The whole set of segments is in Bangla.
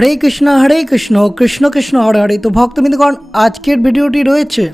হরে কৃষ্ণ হরে কৃষ্ণ কৃষ্ণ কৃষ্ণ, হরে হরে। তো ভক্তবৃন্দগণ, আজকের ভিডিওটি রয়েছে।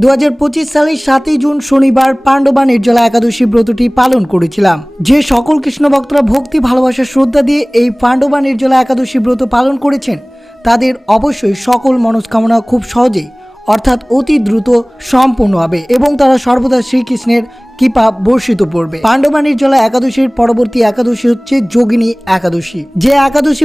দু হাজার পঁচিশ সালের সাতই জুন শনিবার পাণ্ডবা নির্জলা একাদশী ব্রতটি পালন করেছিলাম। যে সকল কৃষ্ণ ভক্তরা ভক্তি, ভালোবাসা, শ্রদ্ধা দিয়ে এই পাণ্ডবা নির্জলা একাদশী ব্রত পালন করেছেন, তাদের অবশ্যই সকল মনস্কামনা খুব সহজেই অর্থাৎ অতি দ্রুত সম্পূর্ণ হবে এবং তারা সর্বদা শ্রীকৃষ্ণের কৃপা বর্ষিত পড়বে পাণ্ডবা জলা একাদশীর পরবর্তী একাদশী হচ্ছে যোগিনী একাদশী। যে একাদশী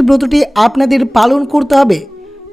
ব্রতটি আপনাদের পালন করতে হবে,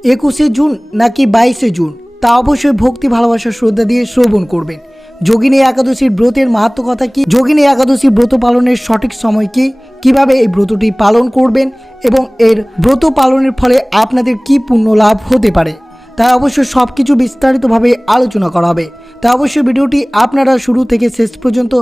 একুশে জুন নাকি বাইশে জুন, তা অবশ্যই ভক্তি, ভালোবাসা, শ্রদ্ধা দিয়ে শ্রবণ করবেন। যোগিনী একাদশীর ব্রতের মাহাত্ম কথা কি? যোগিনী একাদশী ব্রত পালনের সঠিক সময় কি? কীভাবে এই ব্রতটি পালন করবেন এবং এর ব্রত পালনের ফলে আপনাদের কি পুণ্য লাভ হতে পারে? তাই অবশ্যই সব কিছু বিস্তারিতভাবে আলোচনা করা হবে। তাই অবশ্যই ভিডিওটি আপনারা শুরু থেকে শেষ পর্যন্ত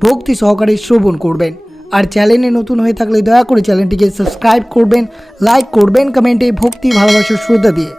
ভক্তি সহকারে শ্রবণ করবেন। আর চ্যানেলে নতুন হয়ে থাকলে দয়া করে চ্যানেলটিকে সাবস্ক্রাইব করবেন, লাইক করবেন, কমেন্টে ভক্তি, ভালোবাসা, শ্রদ্ধা দিয়ে।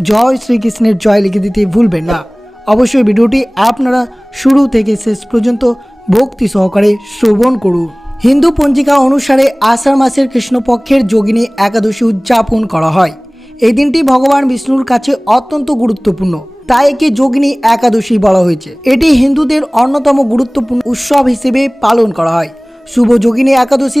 জয় শ্রীকৃষ্ণের জয় লিখে দিতে ভুলবেন না। অবশ্যই ভিডিওটি আপনারা শুরু থেকে শেষ পর্যন্ত ভক্তি সহকারে শ্রবণ করুন। হিন্দু পঞ্জিকা অনুসারে আষাঢ় মাসের কৃষ্ণপক্ষের যোগিনী একাদশী উদযাপন করা হয়। এই দিনটি ভগবান বিষ্ণুর কাছে অত্যন্ত গুরুত্বপূর্ণ। তাই একে যোগিনী একাদশী বলা হয়েছে। এটি হিন্দুদের অন্যতম গুরুত্বপূর্ণ উৎসব হিসেবে পালন করা হয়। শুভ যোগিনী একাদশী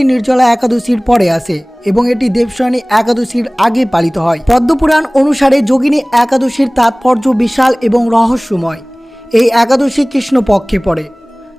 নির্জলা একাদশীর পরে আসে এবং এটি দেবসায়নী একাদশীর আগে পালিত হয়। পদ্মপুরাণ অনুসারে যোগিনী একাদশীর তাৎপর্য বিশাল এবং রহস্যময়। এই একাদশী কৃষ্ণপক্ষে পড়ে।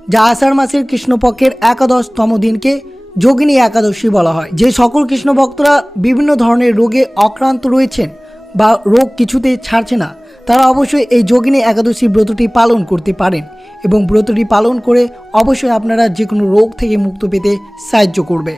যা আষাঢ় মাসের কৃষ্ণপক্ষের একাদশতম দিনকে যোগিনী একাদশী বলা হয়। যে সকল কৃষ্ণ ভক্তরা বিভিন্ন ধরনের রোগে আক্রান্ত রয়েছেন বা রোগ কিছুতে ছাড়ছে না, তারা অবশ্যই এই যোগিনী একাদশী ব্রতটি পালন করতে পারেন এবং ব্রতটি পালন করে অবশ্যই আপনারা যে কোনো রোগ থেকে মুক্ত পেতে সাহায্য করবে।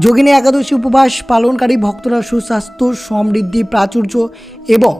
যোগিনী একাদশী উপবাস পালনকারী ভক্তরা সুস্বাস্থ্য, সমৃদ্ধি, প্রাচুর্য এবং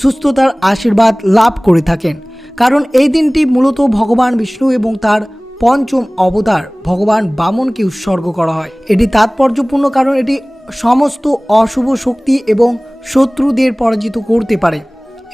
সুস্থতার আশীর্বাদ লাভ করে থাকেন। কারণ এই দিনটি মূলত ভগবান বিষ্ণু এবং তার পঞ্চম অবতার ভগবান বামনকে উৎসর্গ করা হয়। এটি তাৎপর্যপূর্ণ কারণ এটি সমস্ত অশুভ শক্তি এবং শত্রুদের পরাজিত করতে পারে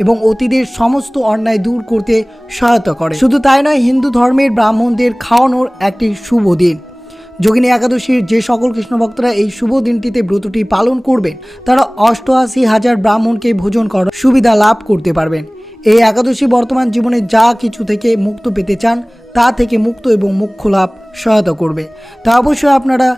এবং অতীতের সমস্ত অন্যায় দূর করতে সহায়তা করে। শুধু তাই নয়, হিন্দু ধর্মের ব্রাহ্মণদের খাওয়ানোর একটি শুভ দিন। যোগিনী একাদশীর যে সকল কৃষ্ণ ভক্তরা এই শুভ দিনটিতে ব্রতটি পালন করবেন, তারা অষ্টআশি হাজার ব্রাহ্মণকে ভোজন করার সুবিধা লাভ করতে পারবেন। এই একাদশী বর্তমান জীবনে যা কিছু থেকে মুক্ত পেতে চান, তা থেকে মুক্ত এবং মুখ্য লাভ সহায়তা করবে। তা অবশ্যই আপনারা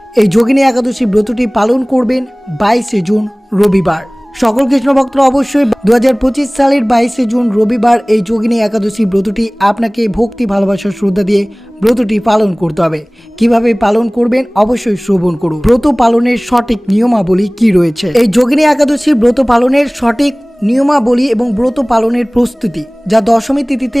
এই যোগিনী একাদশী ব্রতটি পালন করবেন বাইশে জুন রবিবার। সকল কৃষ্ণ ভক্তরা অবশ্যই দু হাজার পঁচিশ সালের বাইশে জুন রবিবার এই যোগিনী একাদশী ব্রতটি আপনাকে ভক্তি, ভালোবাসা, শ্রদ্ধা দিয়ে ব্রতটি পালন করতে হবে। কীভাবে পালন করবেন অবশ্যই শ্রবণ করুন। ব্রত পালনের সঠিক নিয়মাবলী কি রয়েছে? এই যোগিনী একাদশী ব্রত পালনের সঠিক নিয়মাবলী এবং ব্রত পালনের প্রস্তুতি, যা দশমী তিথিতে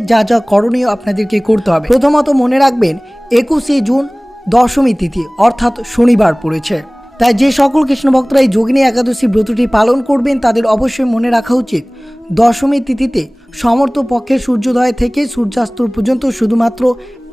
যা যা করণীয় আপনাদেরকে করতে হবে। প্রথমত মনে রাখবেন, একুশে জুন দশমী তিথি, অর্থাৎ শনিবার পড়েছে। তাই যে সকল কৃষ্ণ ভক্তরা এই যোগিনী একাদশী ব্রতটি পালন করবেন, তাদের অবশ্যই মনে রাখা উচিত, দশমী তিথিতে সমর্থ পক্ষের সূর্যোদয় থেকে সূর্যাস্ত পর্যন্ত শুধুমাত্র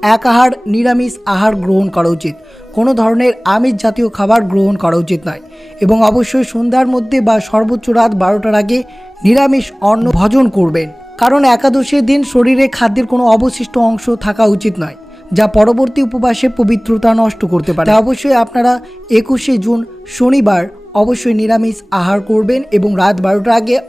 এক আহার, নিরামিষ আহার গ্রহণ করা উচিত। কোনো ধরনের আমিষ জাতীয় খাবার গ্রহণ করা উচিত নয়। এবং অবশ্যই সন্ধ্যার মধ্যে বা সর্বোচ্চ রাত বারোটার আগে নিরামিষ অন্ন ভজন করবেন। কারণ একাদশীর দিন শরীরে খাদ্যের কোনো অবশিষ্ট অংশ থাকা উচিত নয়, যা পরবর্তী উপবাসে পবিত্রতা নষ্ট করতে পারে। অবশ্যই আপনারা একুশে জুন শনিবার অবশ্যই নিরামিষ আহার করবেন এবং রাত বারোটার আগে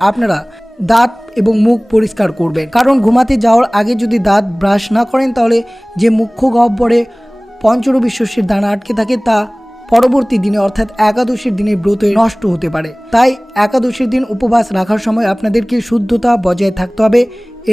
আপনারা দাঁত এবং মুখ পরিষ্কার করবেন কারণ ঘুমাতে যাওয়ার আগে যদি দাঁত ব্রাশ না করেন, তাহলে যে মুখ্য গহ্বরে পঞ্চরবি শস্যের দানা আটকে থাকে, তা পরবর্তী দিনে, অর্থাৎ একাদশীর দিনে ব্রত নষ্ট হতে পারে। তাই একাদশীর দিন উপবাস রাখার সময় আপনাদেরকে শুদ্ধতা বজায় থাকতে হবে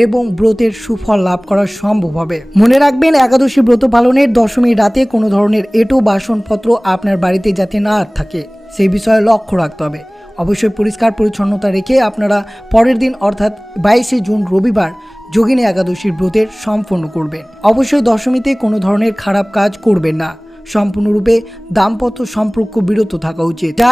এবং ব্রতের সুফল লাভ করা সম্ভব হবে। মনে রাখবেন, একাদশী ব্রত পালনের দশমীর রাতে কোনো ধরনের এটো বাসনপত্র আপনার বাড়িতে যাতে না থাকে, সেই বিষয়ে লক্ষ্য রাখতে হবে। অবশ্যই পরিষ্কার পরিচ্ছন্নতা রেখে আপনারা পরের দিন, অর্থাৎ বাইশে জুন রবিবার, যোগিনী একাদশীর ব্রতের সম্পন্ন করবেন। অবশ্যই দশমীতে কোনো ধরনের খারাপ কাজ করবেন না। সম্পূর্ণরূপে দাম্পত্য সম্পর্ক বিরত থাকা উচিত। যা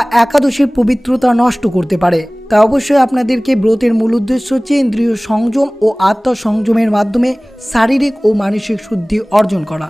একাদশীর পবিত্রতা নষ্ট করতে পারে। তা অবশ্যই আপনাদেরকে ব্রতের মূল উদ্দেশ্য হচ্ছে ইন্দ্রিয় সংযম ও আত্মসংযমের মাধ্যমে শারীরিক ও মানসিক শুদ্ধি অর্জন করা।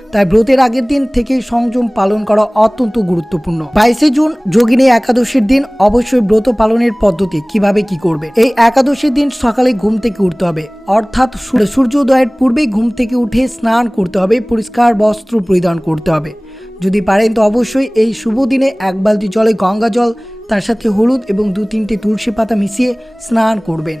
তাই ব্রতের আগের দিন থেকে সংযম পালন করা অত্যন্ত গুরুত্বপূর্ণ। বাইশে জুন যোগিনী একাদশীর দিন অবশ্যই ব্রত পালনের পদ্ধতি কীভাবে কি করবে? এই একাদশীর দিন সকালে ঘুম থেকে উঠতে হবে। অর্থাৎ সূর্য- সূর্যোদয়ের পূর্বেই ঘুম থেকে উঠে স্নান করতে হবে, পরিষ্কার বস্ত্র পরিধান করতে হবে। যদি পারেন তো অবশ্যই এই শুভ দিনে এক বালতি জলে গঙ্গা জল, তার সাথে হলুদ এবং দু তিনটে তুলসী পাতা মিশিয়ে স্নান করবেন।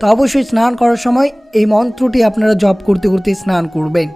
তো অবশ্যই স্নান করার সময় এই মন্ত্রটি আপনারা জপ করতে করতে স্নান করবেন।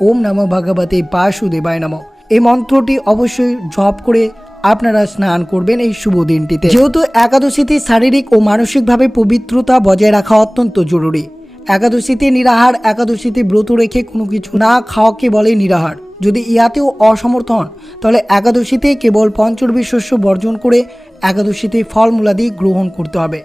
ওম নমঃ ভগবতে বাসুদেবায় নমঃ। এই মন্ত্রটি অবশ্যই জপ করে আপনারা স্নান করবেন এই শুভ দিনটিতে। যেহেতু একাদশীতে শারীরিক ও মানসিকভাবে পবিত্রতা বজায় রাখা অত্যন্ত জরুরি। একাদশীতে নিরাহার, একাদশীতে ব্রত রেখে কোনো কিছু না খাওয়াকে বলে নিরাহার। যদি ইয়াতেও অসমর্থন তাহলে একাদশীতে কেবল পঞ্চরবি শস্য বর্জন করে একাদশীতে ফলমূলাদি গ্রহণ করতে হবে।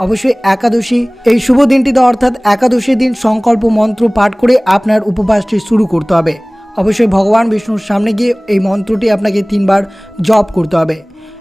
অবশ্যই একাদশী, এই শুভ দিনটিতে অর্থাৎ একাদশী দিন সংকল্প মন্ত্র পাঠ করে আপনার উপবাসটি শুরু করতে হবে। অবশ্যই ভগবান বিষ্ণুর সামনে গিয়ে এই মন্ত্রটি আপনাকে তিনবার জপ করতে হবে।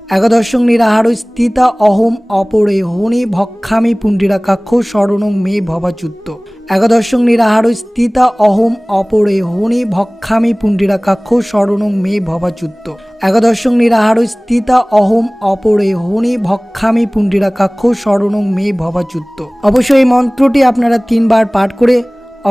একাদশং নিরাহার স্থিতা অহম অপরে হনি ভক্ষামি পুণ্ডিরা কাক্ষ শরণং মে ভবাচ্যুত। একাদশং নিরাহার স্থিতা অহম অপরে হনি ভক্ষামি পুণ্ডিরা কাক্ষ শরণং মে ভবাচ্যুত। একাদশং নিরাহার স্থিতা অহম অপরে হনি ভক্ষামি পুণ্ডিরা কাক্ষ শরণং মে ভবাচ্যুত। অবশ্যই এই মন্ত্রটি আপনারা তিনবার পাঠ করে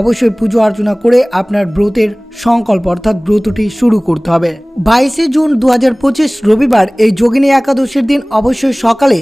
অবশ্যই পুজো অর্চনা করে আপনার ব্রতের সংকল্প, অর্থাৎ ব্রতটি শুরু করতে হবে। বাইশে জুন দু হাজার পঁচিশ রবিবার, এই যোগিনী একাদশীর দিন অবশ্যই সকালে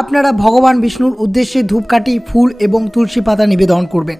আপনারা ভগবান বিষ্ণুর উদ্দেশ্যে ধূপকাঠি, ফুল এবং তুলসী পাতা নিবেদন করবেন।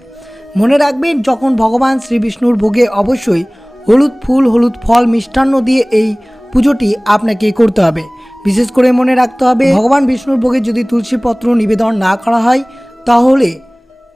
মনে রাখবেন, যখন ভগবান শ্রী বিষ্ণুর ভোগে অবশ্যই হলুদ ফুল, হলুদ ফল মিষ্টান্ন দিয়ে এই পুজোটি আপনাকে করতে হবে। বিশেষ করে মনে রাখতে হবে, ভগবান বিষ্ণুর ভোগে যদি তুলসী পত্র নিবেদন না করা হয়, তাহলে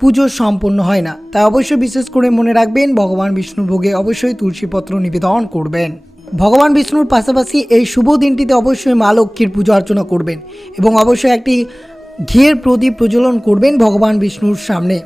পুজো সম্পন্ন হয় না। তাই অবশ্যই বিশেষ করে মনে রাখবেন, ভগবান বিষ্ণুর ভোগে অবশ্যই তুলসীপত্র নিবেদন করবেন। ভগবান বিষ্ণুর পাশাপাশি এই শুভ দিনটিতে অবশ্যই মা লক্ষ্মীর পুজো অর্চনা করবেন এবং অবশ্যই একটি ঘিয়ের প্রদীপ প্রজ্বলন করবেন ভগবান বিষ্ণুর সামনে।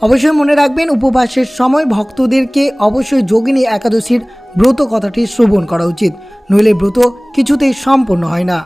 অবশ্যই মনে রাখবেন, উপবাসের সময় ভক্তদেরকে অবশ্যই যোগিনী একাদশীর ব্রত কথাটি শ্রবণ করা উচিত, নইলে ব্রত কিছুতেই সম্পন্ন হয় না।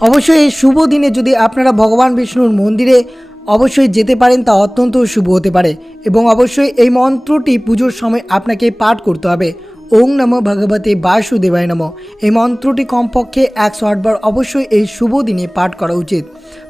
অবশ্যই এই শুভ দিনে যদি আপনারা ভগবান বিষ্ণুর মন্দিরে অবশ্যই যেতে পারেন তা অত্যন্ত শুভ হতে পারে এবং অবশ্যই এই মন্ত্রটি পুজোর সময় আপনাকে পাঠ করতে হবে। ওং নম ভগবতে বাসুদেবায় নম। এই মন্ত্রটি কমপক্ষে একশো আটবার অবশ্যই এই শুভ দিনে পাঠ করা উচিত।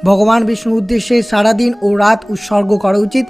ভগবান বিষ্ণুর উদ্দেশ্যে সারাদিন ও রাত উৎসর্গ করা উচিত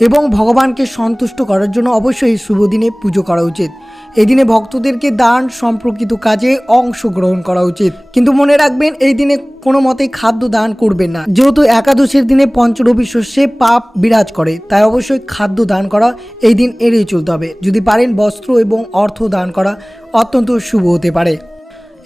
এবং ভগবানকে সন্তুষ্ট করার জন্য অবশ্যই শুভ দিনে পুজো করা উচিত। এই দিনে ভক্তদেরকে দান, সম্পর্কিত কাজে অংশগ্রহণ করা উচিত। কিন্তু মনে রাখবেন, এই দিনে কোনো মতেই খাদ্য দান করবেন না। যেহেতু একাদশের দিনে পঞ্চরবি শস্যে পাপ বিরাজ করে, তাই অবশ্যই খাদ্য দান করা এই দিন এড়িয়ে চলতে হবে। যদি পারেন বস্ত্র এবং অর্থ দান করা অত্যন্ত শুভ হতে পারে।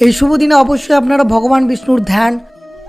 এই শুভ দিনে অবশ্যই আপনারা ভগবান বিষ্ণুর ধ্যান,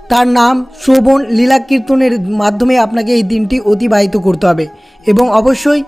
তার নাম, শ্রবণ, লীলা কীর্তনের মাধ্যমে আপনাকে এই দিনটি অতিবাহিত করতে হবে। এবং অবশ্যই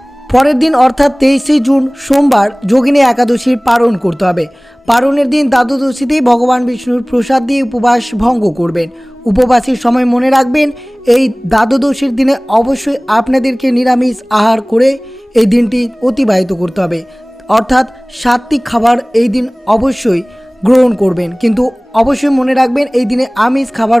পরের দিন অর্থাৎ তেইশে জুন সোমবার যোগিনী একাদশীর পালন করতে হবে। পালনের দিন দ্বাদশীতেই ভগবান বিষ্ণুর প্রসাদ দিয়ে উপবাস ভঙ্গ করবেন। উপবাসের সময় মনে রাখবেন, এই দ্বাদশীর দিনে অবশ্যই আপনাদেরকে নিরামিষ আহার করে এই দিনটি অতিবাহিত করতে হবে। অর্থাৎ সাত্বিক খাবার এই দিন অবশ্যই গ্রহণ করবেন। কিন্তু অবশ্যই মনে রাখবেন, এই দিনে আমিষ খাবার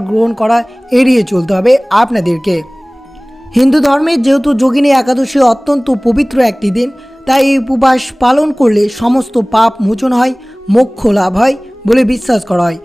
গ্রহণ করা এড়িয়ে চলতে হবে আপনাদেরকে। হিন্দু ধর্মের যেহেতু যোগিনী একাদশী অত্যন্ত পবিত্র একটি দিন, তাই এই উপবাস পালন করলে সমস্ত পাপ মোচন হয়, মোক্ষ লাভ হয় বলে বিশ্বাস করা হয়।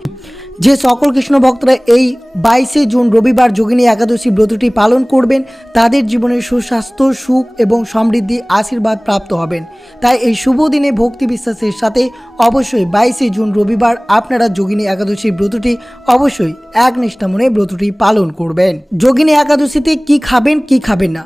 যে সকল কৃষ্ণ ভক্তরা এই বাইশে জুন রবিবার যোগিনী একাদশী ব্রতটি পালন করবেন, তাদের জীবনে সুস্বাস্থ্য, সুখ এবং সমৃদ্ধি আশীর্বাদ প্রাপ্ত হবেন। তাই এই শুভ দিনে ভক্তি বিশ্বাসের সাথে অবশ্যই বাইশে জুন রবিবার আপনারা যোগিনী একাদশী ব্রতটি অবশ্যই এক নিষ্ঠা মনে ব্রতটি পালন করবেন। যোগিনী একাদশীতে কি খাবেন কি খাবেন না?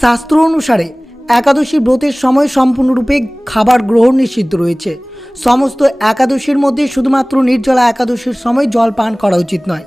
শাস্ত্র অনুসারে একাদশী ব্রতের সময় সম্পূর্ণরূপে খাবার গ্রহণ নিষিদ্ধ রয়েছে। সমস্ত একাদশীর মধ্যে শুধুমাত্র নির্জলা একাদশীর সময় জল পান করা উচিত নয়।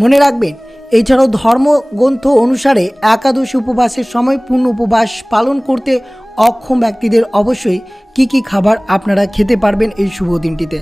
মনে রাখবেন, এছাড়াও ধর্মগ্রন্থ অনুসারে একাদশী উপবাসের সময় পূর্ণ উপবাস পালন করতে অক্ষম ব্যক্তিদের অবশ্যই কি কি খাবার আপনারা খেতে পারবেন এই শুভ দিনটিতে।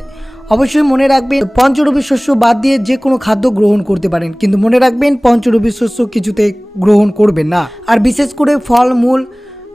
অবশ্যই মনে রাখবেন, পঞ্চরবি শস্য বাদ দিয়ে যে কোনো খাদ্য গ্রহণ করতে পারেন, কিন্তু মনে রাখবেন, পঞ্চরবি শস্য কিছুতে গ্রহণ করবেন না। আর বিশেষ করে ফল, মূল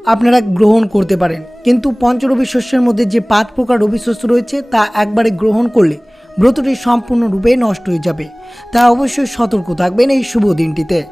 আপনারা গ্রহণ করতে পারেন। কিন্তু পঞ্চরবি শস্যের মধ্যে যে পাঁচ প্রকার রবি শস্য রয়েছে, তা একবারে গ্রহণ করলে ব্রতটি সম্পূর্ণরূপে নষ্ট হয়ে যাবে। তা অবশ্যই সতর্ক থাকবেন এই শুভ দিনটিতে।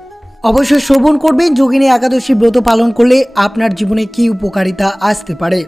অবশ্যই শ্রবণ করবেন, যোগিনী একাদশী ব্রত পালন করলে আপনার জীবনে কী উপকারিতা আসতে পারে।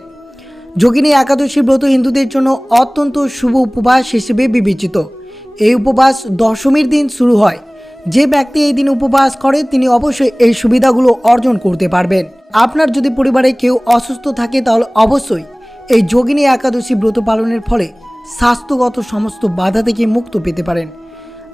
যোগিনী একাদশী ব্রত হিন্দুদের জন্য অত্যন্ত শুভ উপবাস হিসেবে বিবেচিত। এই উপবাস দশমীর দিন শুরু হয়। যে ব্যক্তি এই দিন উপবাস করে, তিনি অবশ্যই এই সুবিধাগুলো অর্জন করতে পারবেন। আপনার যদি পরিবারে কেউ অসুস্থ থাকে, তাহলে অবশ্যই এই যোগিনী একাদশী ব্রত পালনের ফলে স্বাস্থ্যগত সমস্ত বাধা থেকে মুক্ত পেতে পারেন।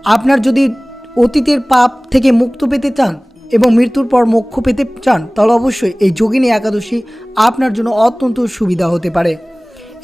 আপনার যদি অতীতের পাপ থেকে মুক্ত পেতে চান এবং মৃত্যুর পর মোক্ষ পেতে চান, তাহলে অবশ্যই এই যোগিনী একাদশী আপনার জন্য অত্যন্ত সুবিধা হতে পারে।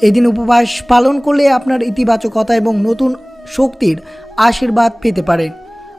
এই দিন উপবাস পালন করলে আপনার ইতিবাচকতা এবং নতুন শক্তির আশীর্বাদ পেতে পারেন।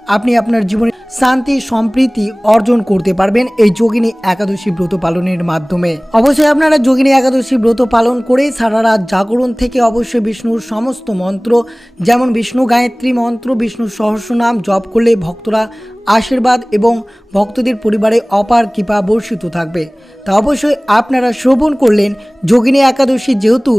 আপনি আপনার জীবনে শান্তি, সম্প্রীতি অর্জন করতে পারবেন এই যোগিনী একাদশী ব্রত পালনের মাধ্যমে। অবশ্যই আপনারা যোগিনী একাদশী ব্রত পালন করে সারা রাত জাগরণ থেকে অবশ্যই বিষ্ণুর সমস্ত মন্ত্র, যেমন বিষ্ণু গায়ত্রী মন্ত্র, বিষ্ণুর সহস্রনাম জপ করলে ভক্তরা আশীর্বাদ এবং ভক্তদের পরিবারে অপার কৃপা বর্ষিত থাকবে। তা অবশ্যই আপনারা শ্রবণ করলেন, যোগিনী একাদশী যেহেতু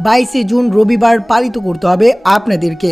বাইশে জুন রবিবার পালিত করতে হবে আপনাদেরকে।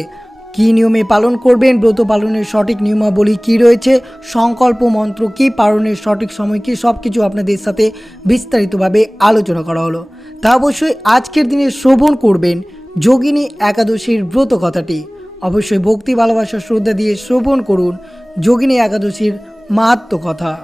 কী নিয়মে পালন করবেন? ব্রত পালনের সঠিক নিয়মাবলী কী রয়েছে? সংকল্প, মন্ত্র কী? পালনের সঠিক সময় কী? সব কিছু আপনাদের সাথে বিস্তারিতভাবে আলোচনা করা হলো। তা অবশ্যই আজকের দিনে শ্রবণ করবেন যোগিনী একাদশীর ব্রত কথাটি। অবশ্যই ভক্তি, ভালোবাসা, শ্রদ্ধা দিয়ে শ্রবণ করুন যোগিনী একাদশীর মাহাত্ম কথা।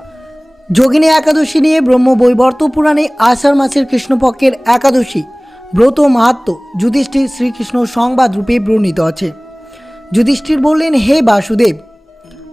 যোগিনী একাদশী নিয়ে ব্রহ্ম বৈবর্ত পুরাণে আষাঢ় মাসের কৃষ্ণপক্ষের একাদশী ব্রত মাহাত্ম যুধিষ্ঠির শ্রীকৃষ্ণ সংবাদ রূপে বর্ণিত আছে। যুধিষ্ঠির বললেন, হে বাসুদেব,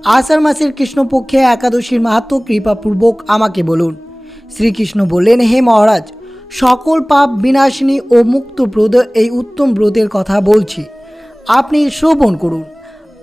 আষাঢ় মাসের কৃষ্ণপক্ষে একাদশীর মাহাত্ম কৃপাপূর্বক আমাকে বলুন। শ্রীকৃষ্ণ বললেন, হে মহারাজ, সকল পাপ বিনাশিনী ও মুক্ত মুক্তপ্রদ এই উত্তম ব্রতের কথা বলছি। আপনি শ্রবণ করুন।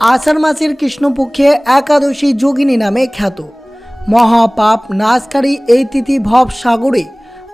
আষাঢ় মাসের কৃষ্ণপক্ষে একাদশী যোগিনী নামে খ্যাত। মহাপাপ নাশকারী এই তিথি ভব সাগরে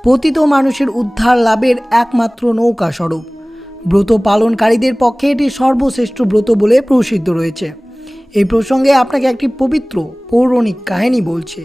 পতিত মানুষের উদ্ধার লাভের একমাত্র নৌকা স্বরূপ ব্রত পালনকারীদের পক্ষে এটি সর্বশ্রেষ্ঠ ব্রত বলে প্রসিদ্ধ রয়েছে। এই প্রসঙ্গে আপনাকে একটি পবিত্র পৌরাণিক কাহিনী বলছে।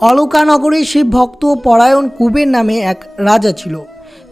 অলকানগরে শিব ভক্ত পরায়ণ কুবের নামে এক রাজা ছিল।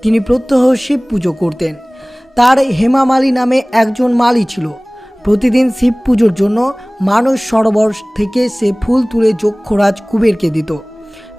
তিনি প্রত্যহ শিব পুজো করতেন। তার হেমামালি নামে একজন মালি ছিল। প্রতিদিন শিব পুজোর জন্য মানস সরোবর থেকে সে ফুল তুলে যক্ষরাজ কুবেরকে দিত।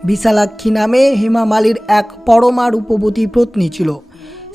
বিশালাক্ষী নামে হেমামালির এক পরমা রূপবতী পত্নী ছিল।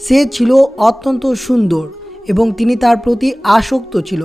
সে ছিল অত্যন্ত সুন্দর এবং তিনি তার প্রতি আসক্ত ছিল।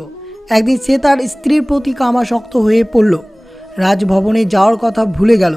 একদিন সে তার স্ত্রীর প্রতি কামাসক্ত হয়ে পড়ল। রাজভবনে যাওয়ার কথা ভুলে গেল।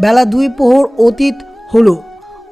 বেলা দুই প্রহর অতীত হলো।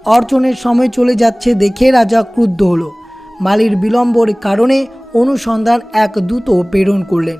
অর্চনের সময় চলে যাচ্ছে দেখে রাজা ক্রুদ্ধ হলো। মালির বিলম্বর কারণে অনুসন্ধান এক দূত প্রেরণ করলেন।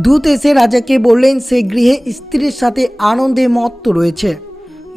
দূত এসে রাজাকে বললেন, সে গৃহে স্ত্রীর সাথে আনন্দে মত্ত রয়েছে।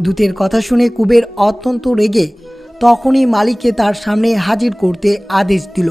দূতের কথা শুনে কুবের অত্যন্ত রেগে তখনই মালিককে তার সামনে হাজির করতে আদেশ দিল।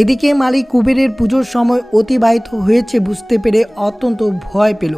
এদিকে মালিক কুবেরের পুজোর সময় অতিবাহিত হয়েছে বুঝতে পেরে অত্যন্ত ভয় পেল।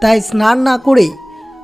তাই স্নান না করে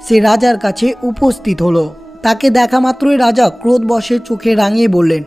সে রাজার কাছে উপস্থিত হলো। তাকে দেখা মাত্রই রাজা ক্রোধবশে চোখে রাঙিয়ে বললেন,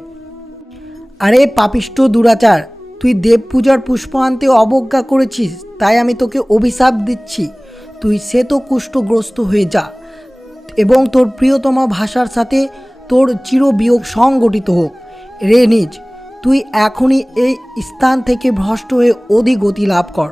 আরে পাপিষ্ট দুরাচার, তুই দেব পূজার পুষ্প আনতে অবজ্ঞা করেছিস, তাই আমি তোকে অভিশাপ দিচ্ছি। তুই সে তো কুষ্ঠগ্রস্ত হয়ে যা এবং তোর প্রিয়তমা ভাষার সাথে তোর চিরবিয়োগ সংগঠিত হোক। রে নিজ, তুই এখনই এই স্থান থেকে ভ্রষ্ট হয়ে অধিগতি লাভ কর।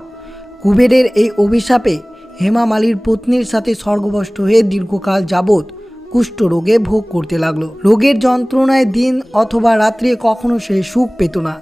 কুবেরের এই অভিশাপে হেমা মালির পত্নীর সাথে স্বর্গভষ্ট হয়ে দীর্ঘকাল যাবৎ কুষ্ঠ রোগে ভোগ করতে লাগল। রোগের যন্ত্রণায় দিন অথবা রাত্রে কখনো সে সুখ পেত না।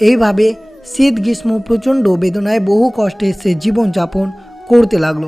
এইভাবে শীত গ্রীষ্ম প্রচণ্ড বেদনায় বহু কষ্টে সে জীবনযাপন করতে লাগল।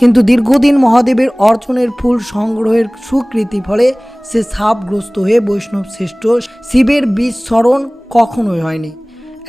কিন্তু দীর্ঘদিন মহাদেবের অর্চনের ফুল সংগ্রহের সুকৃতি ফলে সে সাপগ্রস্ত হয়ে বৈষ্ণব শ্রেষ্ঠ শিবের বীজ স্মরণ কখনোই হয়নি।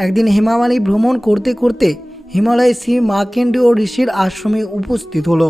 একদিন হেমামালী ভ্রমণ করতে করতে হিমালয়ে শ্রী মার্কেন্ডীয় ঋষির আশ্রমে উপস্থিত হলো।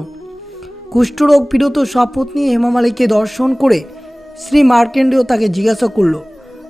কুষ্ঠরোগ পীড়িত সপত্নী হেমামালীকে দর্শন করে শ্রী মার্কেন্ডীয় তাকে জিজ্ঞাসা করল,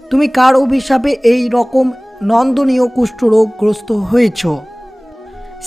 তুমি কার অভিশাপে এই রকম নন্দনীয় কুষ্ঠরোগগ্রস্ত হয়েছ?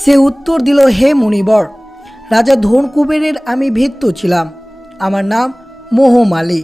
সে উত্তর দিল, হে মুনিবর রাজা ধনকুবেরের আমি ভিত্ত ছিলাম। আমার নাম মোহমালি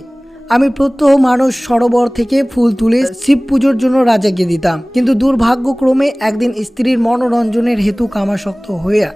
আমি প্রত্যহ মানুষ সরোবর থেকে ফুল তুলে শিব পুজোর জন্য রাজাকে দিতাম। কিন্তু দুর্ভাগ্যক্রমে একদিন স্ত্রীর মনোরঞ্জনের হেতু কামাসক্ত হইয়া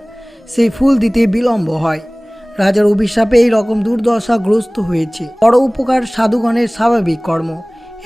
সেই ফুল দিতে বিলম্ব হয়। রাজার অভিশাপে এই রকম দুর্দশাগ্রস্ত হয়েছে। বড় উপকার সাধুগণের স্বাভাবিক কর্ম।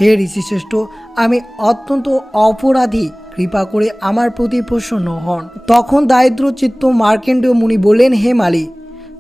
হে ঋষিশ্রেষ্ঠ, আমি অত্যন্ত অপরাধী কৃপা করে আমার প্রতি প্রসন্ন হন। তখন দারিদ্র চিত্ত মার্কেন্ডীয় মুনি বললেন, হে মালি,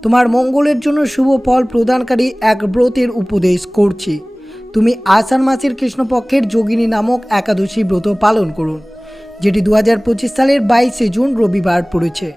তোমার মঙ্গলের জন্য শুভ ফল প্রদানকারী এক ব্রতের উপদেশ করছি। তুমি আষাঢ় মাসের কৃষ্ণপক্ষের যোগিনী নামক একাদশী ব্রত পালন করুন, যেটি দু হাজার পঁচিশ সালের বাইশে জুন রবিবার পড়েছে।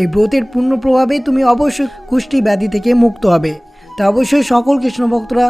এই ব্রতের পূর্ণ প্রভাবে তুমি অবশ্যই কুষ্টি ব্যাধি থেকে মুক্ত হবে। তা অবশ্যই সকল কৃষ্ণভক্তরা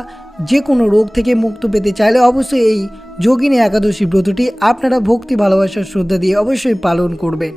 যে কোনো রোগ থেকে মুক্ত পেতে চাইলে অবশ্যই এই যোগিনী একাদশী ব্রতটি আপনারা ভক্তি ভালোবাসার শ্রদ্ধা দিয়ে অবশ্যই পালন করবেন।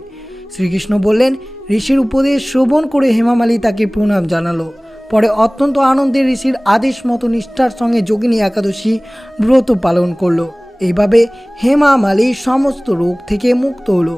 শ্রীকৃষ্ণ বললেন, ঋষির উপদেশ শ্রবণ করে হেমামালি তাকে প্রণাম জানালো। পরে অত্যন্ত আনন্দে ঋষির আদেশ মতো নিষ্ঠার সঙ্গে যোগিনী একাদশী ব্রত পালন করল। এইভাবে হেমা মালি সমস্ত রোগ থেকে মুক্ত হলো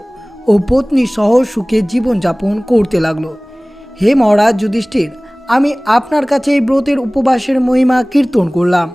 ও পত্নী সহ সুখে জীবনযাপন করতে লাগল। হে মহারাজ যুধিষ্ঠির, আমি আপনার কাছে এই ব্রতের উপবাসের মহিমা কীর্তন করলাম।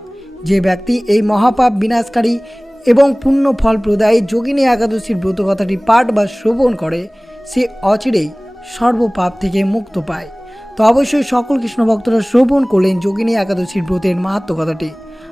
যে ব্যক্তি এই মহাপাপ বিনাশকারী এবং পুণ্য ফল প্রদায়ী যোগিনী একাদশীর ব্রত কথাটি পাঠ বা শ্রবণ করে, সে অচিরেই সর্বপাপ থেকে মুক্ত পায়। তো অবশ্যই সকল কৃষ্ণ ভক্তরা শ্রবণ করলেন যোগিনী একাদশীর ব্রতের মাহাত্ম কথাটি।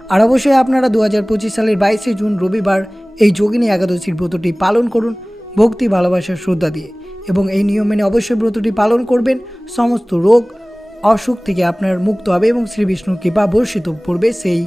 আর অবশ্যই আপনারা দু হাজার পঁচিশ সালের বাইশে জুন রবিবার এই যোগিনী একাদশীর ব্রতটি পালন করুন ভক্তি ভালোবাসার শ্রদ্ধা দিয়ে। এবং এই নিয়ম মেনে অবশ্যই ব্রতটি পালন করবেন। সমস্ত রোগ, অসুখ থেকে আপনার মুক্ত হবে এবং শ্রী বিষ্ণুর কৃপা বর্ষিত পড়বে সেই